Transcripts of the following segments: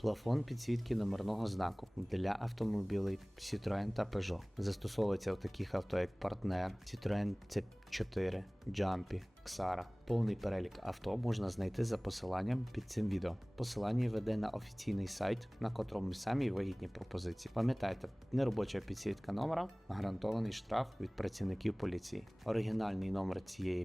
Плафон підсвітки номерного знаку для автомобілів Citroën та Peugeot. Застосовується в таких авто, як Partner, Citroën C4, Jumpy, Xara. Повний перелік авто можна знайти за посиланням під цим відео. Посилання веде на офіційний сайт, на котрому самі вигідні пропозиції. Пам'ятайте, неробоча підсвітка номера гарантований штраф від працівників поліції. Оригінальний номер цієї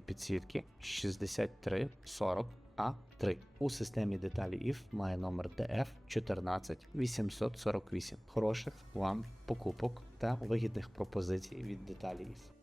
підсвітки 6340 А3. У системі деталі IF має номер DF 14848. Хороших вам покупок та вигідних пропозицій від деталі IF.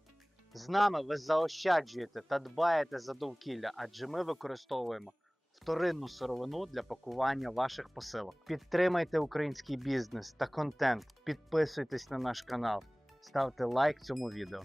З нами ви заощаджуєте та дбаєте за довкілля, адже ми використовуємо вторинну сировину для пакування ваших посилок. Підтримайте український бізнес та контент, підписуйтесь на наш канал, ставте лайк цьому відео.